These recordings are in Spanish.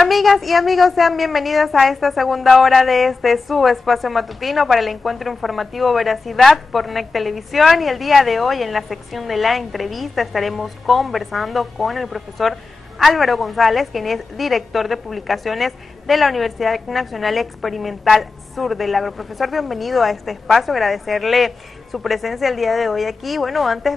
Amigas y amigos, sean bienvenidos a esta segunda hora de este su espacio matutino para el encuentro informativo Veracidad por NEC Televisión y el día de hoy en la sección de la entrevista estaremos conversando con el profesor Álvaro González, quien es director de publicaciones de la Universidad Nacional Experimental Sur del Agro. Profesor, bienvenido a este espacio, agradecerle su presencia el día de hoy aquí. Bueno, antes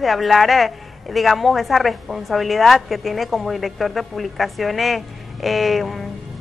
de hablar, eh, digamos, esa responsabilidad que tiene como director de publicaciones, eh,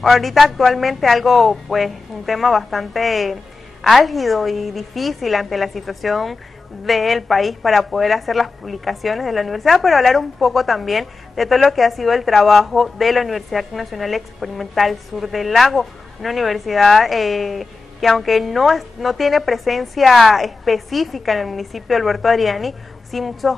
ahorita actualmente algo, pues, un tema bastante álgido y difícil ante la situación del país para poder hacer las publicaciones de la universidad, pero hablar un poco también de todo lo que ha sido el trabajo de la Universidad Nacional Experimental Sur del Lago, una universidad eh, que aunque no, no tiene presencia específica en el municipio de Alberto Adriani, sí muchos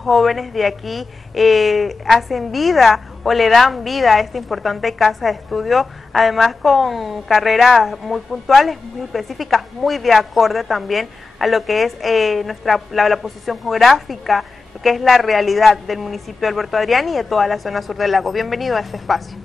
jóvenes de aquí eh, hacen vida o le dan vida a esta importante casa de estudio, además con carreras muy puntuales, muy específicas, muy de acorde también a lo que es eh, nuestra la, posición geográfica, lo que es la realidad del municipio de Alberto Adrián y de toda la zona sur del lago. Bienvenido a este espacio.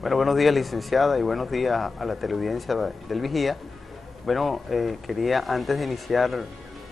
Bueno, buenos días licenciada y buenos días a la teleaudiencia del Vigía. Bueno, eh, quería antes de iniciar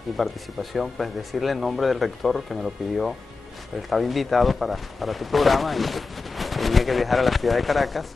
mi participación, pues decirle el nombre del rector que me lo pidió. Él estaba invitado para, para tu programa y tenía que viajar a la ciudad de Caracas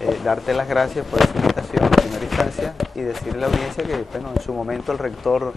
eh, darte las gracias por esta invitación en primera instancia y decirle a la audiencia que bueno, en su momento el rector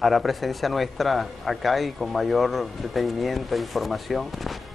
hará presencia nuestra acá y con mayor detenimiento e información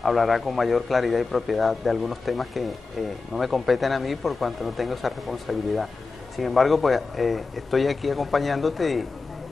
hablará con mayor claridad y propiedad de algunos temas que eh, no me competen a mí por cuanto no tengo esa responsabilidad. Sin embargo, pues eh, estoy aquí acompañándote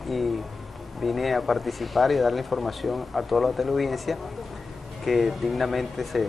y, vine a participar y a darle información a toda la teleaudiencia que dignamente se,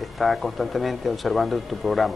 está constantemente observando tu programa.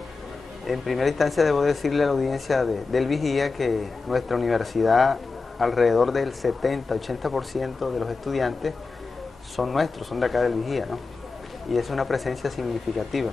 En primera instancia debo decirle a la audiencia del Vigía que nuestra universidad, alrededor del 70-80% de los estudiantes son nuestros, son de acá del Vigía, ¿no? Y es una presencia significativa.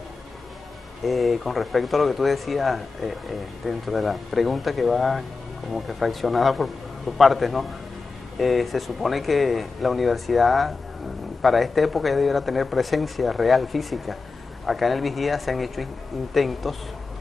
Eh, con respecto a lo que tú decías eh, dentro de la pregunta que va como que fraccionada por, por partes, ¿no? se supone que la universidad para esta época ya debiera tener presencia real, física. Acá en el Vigía se han hecho intentos,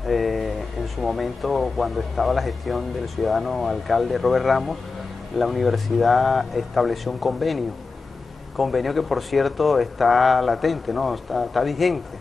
eh, en su momento cuando estaba la gestión del ciudadano alcalde Robert Ramos, la universidad estableció un convenio, convenio que por cierto está latente, ¿no? está, vigente.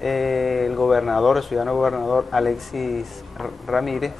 Eh, el gobernador, el ciudadano gobernador Alexis Ramírez,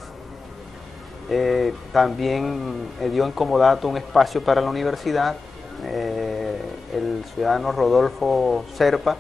eh, también dio en comodato un espacio para la universidad el ciudadano Rodolfo Serpa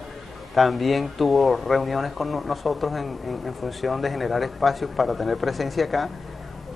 también tuvo reuniones con nosotros en, función de generar espacios para tener presencia acá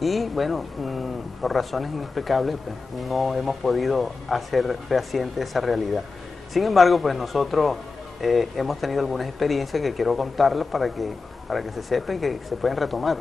y bueno, mm, por razones inexplicables pues, no hemos podido hacer fehaciente esa realidad. Sin embargo, pues nosotros eh, hemos tenido algunas experiencias que quiero contarlas para que, para que se sepa y que se puedan retomar.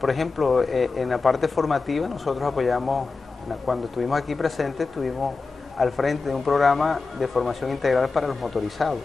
Por ejemplo, eh, en la parte formativa nosotros apoyamos, cuando estuvimos aquí presentes, tuvimos al frente de un programa de formación integral para los motorizados.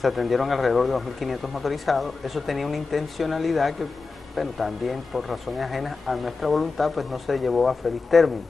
Se atendieron alrededor de 2.500 motorizados. Eso tenía una intencionalidad que, bueno, también por razones ajenas a nuestra voluntad, pues no se llevó a feliz término.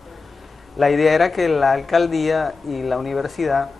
La idea era que la alcaldía y la universidad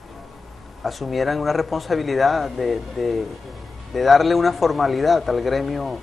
asumieran una responsabilidad de, de darle una formalidad al gremio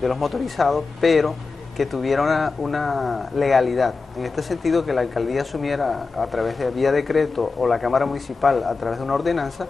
de los motorizados, pero que tuviera una, legalidad. En este sentido, que la alcaldía asumiera a través de vía decreto o la Cámara Municipal a través de una ordenanza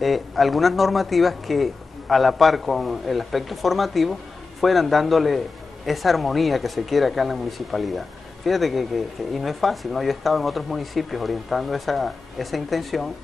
eh, algunas normativas que a la par con el aspecto formativo fueran dándole esa armonía que se quiere acá en la municipalidad. Fíjate que, y no es fácil, ¿no? yo he estado en otros municipios orientando esa, esa intención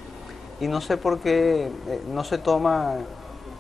y no sé por qué eh, no se toma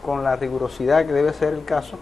con la rigurosidad que debe ser el caso,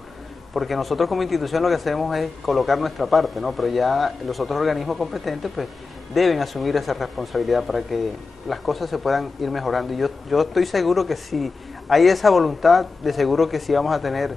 porque nosotros como institución lo que hacemos es colocar nuestra parte, ¿no? pero ya los otros organismos competentes pues deben asumir esa responsabilidad para que las cosas se puedan ir mejorando. Y yo, yo estoy seguro que si hay esa voluntad, de seguro que sí vamos a tener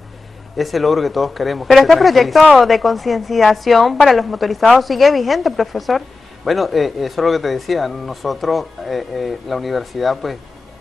ese logro que todos queremos. Pero este proyecto de concienciación para los motorizados sigue vigente, profesor. Bueno, eh, eso es lo que te decía, nosotros, eh, eh, la universidad pues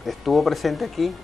estuvo presente aquí,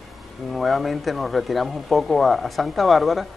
nuevamente nos retiramos un poco a Santa Bárbara,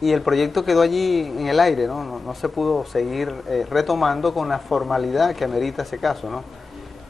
y el proyecto quedó allí en el aire, no, no, se pudo seguir eh, retomando con la formalidad que amerita ese caso. ¿no?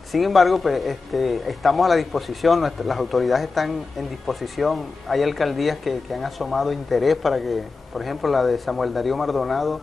Sin embargo, pues, este, estamos a la disposición, las autoridades están en disposición. Hay alcaldías que, han asomado interés para que, por ejemplo, la de Samuel Darío Mardonado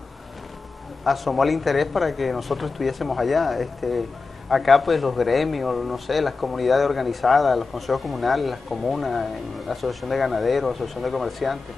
asomó el interés para que nosotros estuviésemos allá. Este, acá, pues, los gremios, no sé, las comunidades organizadas, los consejos comunales, las comunas, la asociación de ganaderos, la asociación de comerciantes,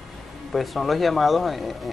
pues son los llamados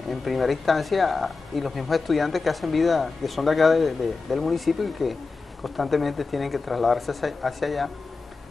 en, primera instancia y los mismos estudiantes que hacen vida, que son de acá del municipio y que constantemente tienen que trasladarse hacia, allá,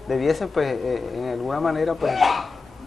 debiesen pues eh, en alguna manera pues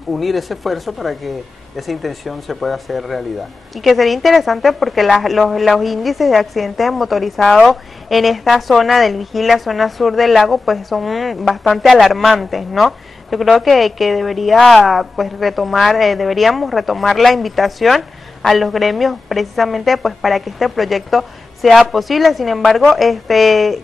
unir ese esfuerzo para que esa intención se pueda hacer realidad. Y que sería interesante porque los, los, índices de accidentes motorizados en esta zona del Vigil, la zona sur del lago, pues son bastante alarmantes, ¿no? Yo creo que, que debería pues retomar, eh, deberíamos retomar la invitación a los gremios precisamente pues para que este proyecto sea posible. Sin embargo, este,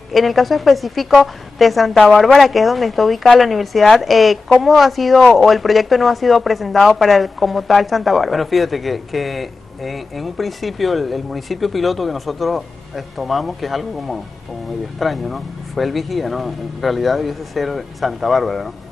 en el caso específico de Santa Bárbara, que es donde está ubicada la universidad, eh, ¿cómo ha sido o el proyecto no ha sido presentado para el, como tal Santa Bárbara? Bueno, fíjate que, que en, un principio el, municipio piloto que nosotros eh, tomamos, que es algo como, como medio extraño, ¿no? Fue el Vigía, ¿no? En realidad debiese ser Santa Bárbara, ¿no?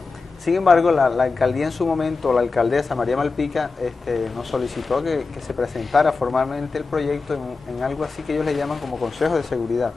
Sin embargo, la, alcaldía en su momento, la alcaldesa María Malpica, este, nos solicitó que, se presentara formalmente el proyecto en, algo así que ellos le llaman como Consejo de Seguridad.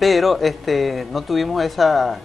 Pero este, no tuvimos esa,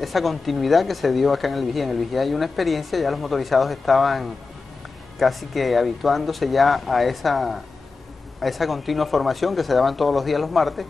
esa continuidad que se dio acá en el Vigía. En el Vigía hay una experiencia, ya los motorizados estaban casi que habituándose ya a esa, a esa continua formación que se daban todos los días los martes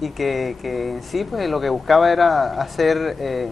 y que, en sí pues, lo que buscaba era hacer... Eh,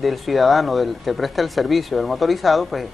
del ciudadano del, que presta el servicio del motorizado, pues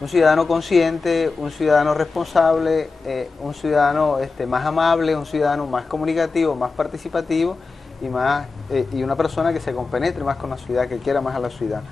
un ciudadano consciente, un ciudadano responsable, eh, un ciudadano este, más amable, un ciudadano más comunicativo, más participativo y, más, eh, y una persona que se compenetre más con la ciudad, que quiera más a la ciudad.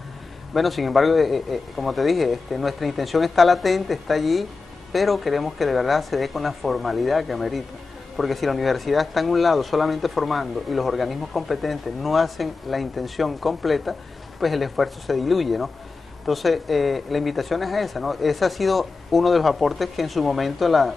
Bueno, sin embargo, eh, como te dije, este, nuestra intención está latente, está allí, pero queremos que de verdad se dé con la formalidad que amerita. Porque si la universidad está en un lado solamente formando y los organismos competentes no hacen la intención completa, pues el esfuerzo se diluye, ¿no? Entonces, eh, la invitación es esa, ¿no? Ese ha sido uno de los aportes que en su momento la,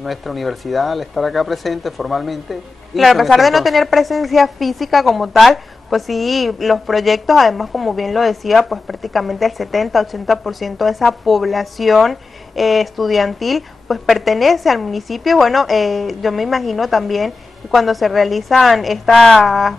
nuestra universidad, al estar acá presente formalmente... Claro, a pesar de no tener presencia física como tal, pues sí, los proyectos, además, como bien lo decía, pues prácticamente el 70-80% de esa población eh, estudiantil, pues pertenece al municipio. Bueno, eh, yo me imagino también cuando se realizan estos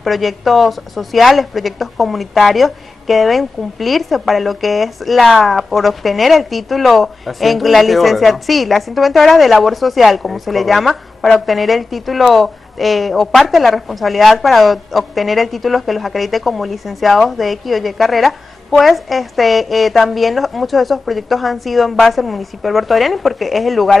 proyectos sociales, proyectos comunitarios que deben cumplirse para lo que es la por obtener el título en la licencia, sí, las 120 horas de labor social, como se le llama, para obtener el título eh, o parte de la responsabilidad para obtener el título que los acredite como licenciados de X o Y carrera, pues este eh, también muchos de esos proyectos han sido en base al municipio de Alberto Adriani porque es el lugar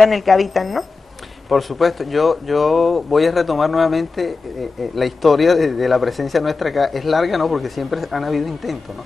en el que habitan, ¿no? Por supuesto, yo, yo voy a retomar nuevamente eh, eh, la historia de, la presencia nuestra acá. Es larga, ¿no? Porque siempre han habido intentos, ¿no?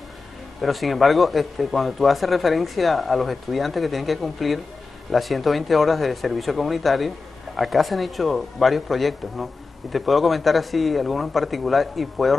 Pero sin embargo, este, cuando tú haces referencia a los estudiantes que tienen que cumplir las 120 horas de servicio comunitario, acá se han hecho varios proyectos, ¿no? Y te puedo comentar así algunos en particular y puedo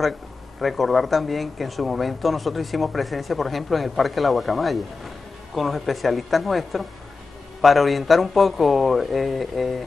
recordar también que en su momento nosotros hicimos presencia, por ejemplo, en el Parque La Guacamaya, con los especialistas nuestros para orientar un poco eh, eh,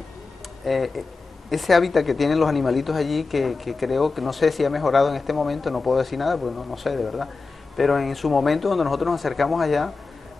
eh, ese hábitat que tienen los animalitos allí, que, creo que no sé si ha mejorado en este momento, no puedo decir nada porque no, no sé de verdad, pero en su momento cuando nosotros nos acercamos allá,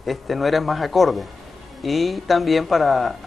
este, no era más acorde. Y también para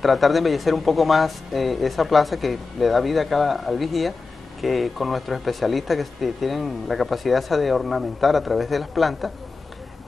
tratar de embellecer un poco más esa plaza que le da vida acá al vigía, que con nuestros especialistas que tienen la capacidad esa de ornamentar a través de las plantas,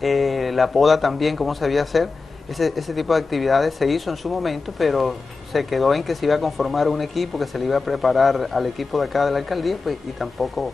la poda también, cómo se debía hacer, ese, tipo de actividades se hizo en su momento, pero se quedó en que se iba a conformar un equipo, que se le iba a preparar al equipo de acá de la alcaldía, pues, y tampoco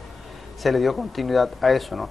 se le dio continuidad a eso, ¿no?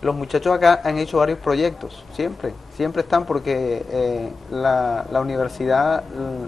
Los muchachos acá han hecho varios proyectos, siempre, siempre están porque eh, la, universidad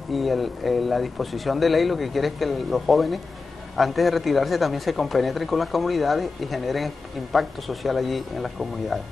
y la disposición de ley lo que quiere es que los jóvenes, antes de retirarse, también se compenetren con las comunidades y generen impacto social allí en las comunidades.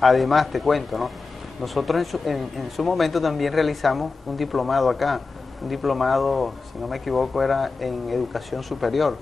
Además, te cuento, ¿no? Nosotros en su, momento también realizamos un diplomado acá, un diplomado, si no me equivoco, era en educación superior.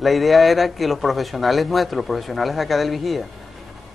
La idea era que los profesionales nuestros, los profesionales de acá del Vigía,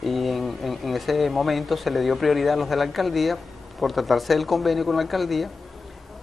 y en, ese momento se le dio prioridad a los de la alcaldía por tratarse del convenio con la alcaldía,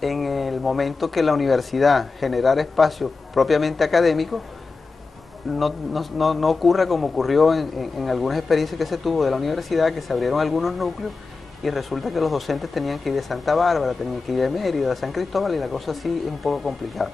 en el momento que la universidad generara espacio propiamente académico, no, no, no, ocurra como ocurrió en, en, algunas experiencias que se tuvo de la universidad, que se abrieron algunos núcleos y resulta que los docentes tenían que ir de Santa Bárbara, tenían que ir de Mérida, de San Cristóbal y la cosa así es un poco complicada.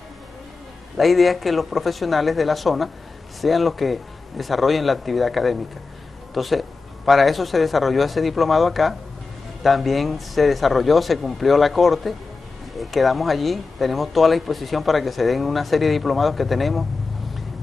La idea es que los profesionales de la zona sean los que desarrollen la actividad académica. Entonces, para eso se desarrolló ese diplomado acá, también se desarrolló, se cumplió la corte, eh, quedamos allí, tenemos toda la disposición para que se den una serie de diplomados que tenemos,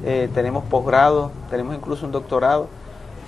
eh, tenemos posgrado, tenemos incluso un doctorado,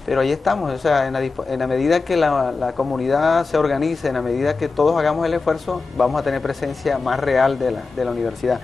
pero ahí estamos, o sea, en la, medida que la, comunidad se organice, en la medida que todos hagamos el esfuerzo, vamos a tener presencia más real de la, universidad.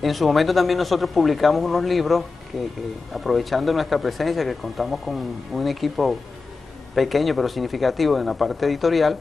En su momento también nosotros publicamos unos libros que, aprovechando nuestra presencia, que contamos con un equipo pequeño pero significativo en la parte editorial,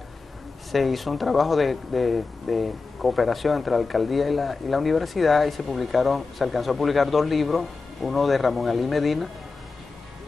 se hizo un trabajo de, cooperación entre la alcaldía y la, y la, universidad y se publicaron, se alcanzó a publicar dos libros, uno de Ramón Alí Medina,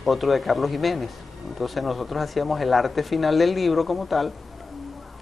otro de Carlos Jiménez. Entonces nosotros hacíamos el arte final del libro como tal,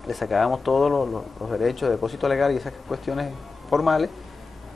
le sacábamos todos los, derechos de depósito legal y esas cuestiones formales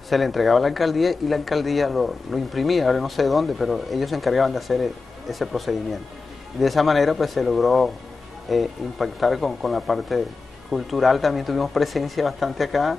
se le entregaba a la alcaldía y la alcaldía lo, imprimía, ahora no sé dónde, pero ellos se encargaban de hacer e, ese procedimiento. de esa manera pues se logró eh, impactar con, la parte cultural, también tuvimos presencia bastante acá,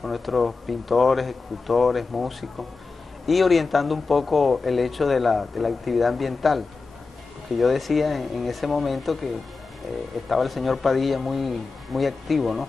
con nuestros pintores, escultores, músicos, y orientando un poco el hecho de la, actividad ambiental, porque yo decía en, ese momento que eh, estaba el señor Padilla muy, muy activo, ¿no?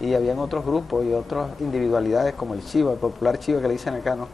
y habían otros grupos y otras individualidades como el Chiva, el popular Chiva que le dicen acá, ¿no?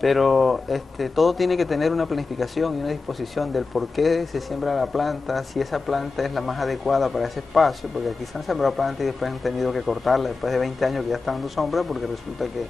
Pero este, todo tiene que tener una planificación y una disposición del por qué se siembra la planta, si esa planta es la más adecuada para ese espacio, porque aquí se han sembrado plantas y después han tenido que cortarla después de 20 años que ya está dando sombra, porque resulta que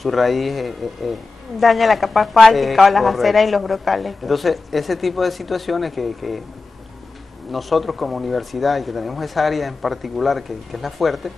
su raíz... Eh, eh, eh, Daña la capa asfáltica o las aceras y los brocales. Entonces, ese tipo de situaciones que, que nosotros como universidad y que tenemos esa área en particular que, es la fuerte,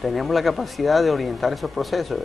tenemos la capacidad de orientar esos procesos. Eh,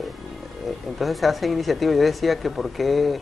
eh, entonces se hacen iniciativas. Yo decía que porque,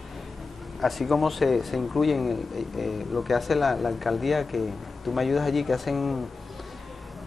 así como se, se incluye en eh, lo que hace la, alcaldía, que tú me ayudas allí, que hacen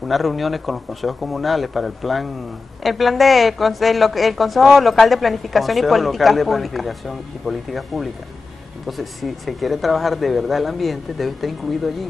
unas reuniones con los consejos comunales para el plan... El plan de el, Consejo Local de Planificación y Políticas de Planificación y Políticas Públicas. Entonces, si se quiere trabajar de verdad el ambiente, debe estar incluido allí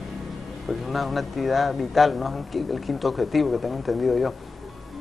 porque es una, actividad vital, no es el quinto objetivo que tengo entendido yo.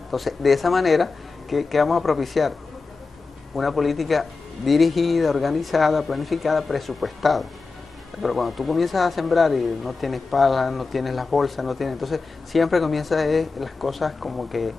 Entonces, de esa manera, ¿qué, vamos a propiciar? Una política dirigida, organizada, planificada, presupuestada. Pero cuando tú comienzas a sembrar y no tienes palas, no tienes las bolsas, no tienes, entonces siempre comienzas las cosas como que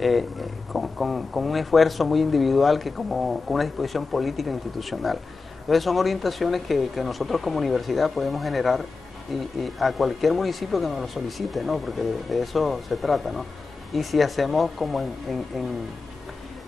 eh, con, un esfuerzo muy individual que como con una disposición política e institucional. Entonces son orientaciones que, que nosotros como universidad podemos generar y, a cualquier municipio que nos lo solicite, ¿no? porque de, eso se trata. ¿no? Y si hacemos como en,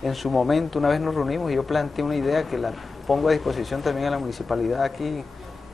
en, su momento, una vez nos reunimos y yo planteé una idea que la pongo a disposición también a la municipalidad aquí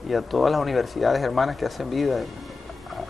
y a todas las universidades hermanas que hacen vida,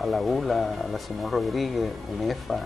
a, la ULA, a la Simón Rodríguez, UNEFA,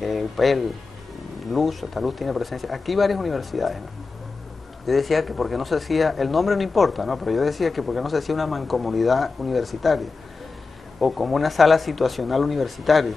eh, UPEL, Luz, hasta Luz tiene presencia, aquí varias universidades. Yo decía que porque no se hacía, el nombre no importa, ¿no? pero yo decía que porque no se hacía una mancomunidad universitaria o como una sala situacional universitaria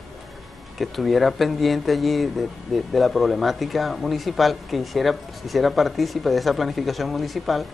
que estuviera pendiente allí de, la problemática municipal, que hiciera, hiciera partícipe de esa planificación municipal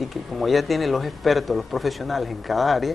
y que como ella tiene los expertos, los profesionales en cada área,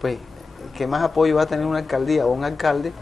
pues qué más apoyo va a tener una alcaldía o un alcalde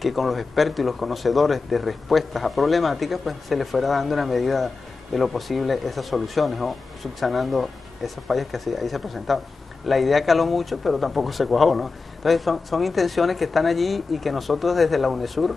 que con los expertos y los conocedores de respuestas a problemáticas, pues se le fuera dando una medida de lo posible esas soluciones o subsanando esas fallas que ahí se presentaban. La idea caló mucho, pero tampoco se cuajó, ¿no? Entonces son, intenciones que están allí y que nosotros desde la UNESUR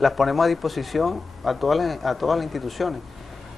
las ponemos a disposición a todas a todas las instituciones,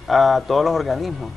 a todos los organismos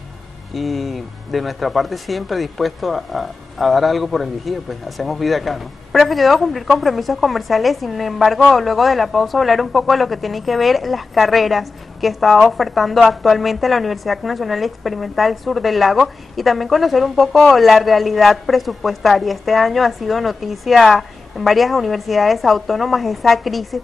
y de nuestra parte siempre dispuesto a, dar algo por el vigía, pues hacemos vida acá, ¿no? Profe, yo debo cumplir compromisos comerciales, sin embargo, luego de la pausa hablar un poco de lo que tiene que ver las carreras que está ofertando actualmente la Universidad Nacional Experimental Sur del Lago y también conocer un poco la realidad presupuestaria. Este año ha sido noticia en varias universidades autónomas esa crisis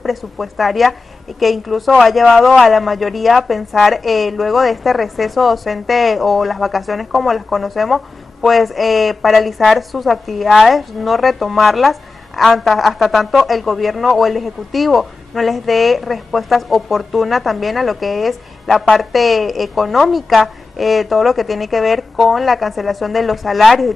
presupuestaria que incluso ha llevado a la mayoría a pensar eh, luego de este receso docente o las vacaciones como las conocemos, pues eh, paralizar sus actividades, no retomarlas hasta, hasta tanto el gobierno o el ejecutivo no les dé respuestas oportunas también a lo que es la parte económica eh, todo lo que tiene que ver con la cancelación de los salarios y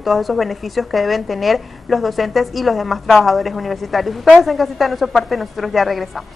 todos esos beneficios que deben tener los docentes y los demás trabajadores universitarios. Ustedes en casita no son parte, nosotros ya regresamos.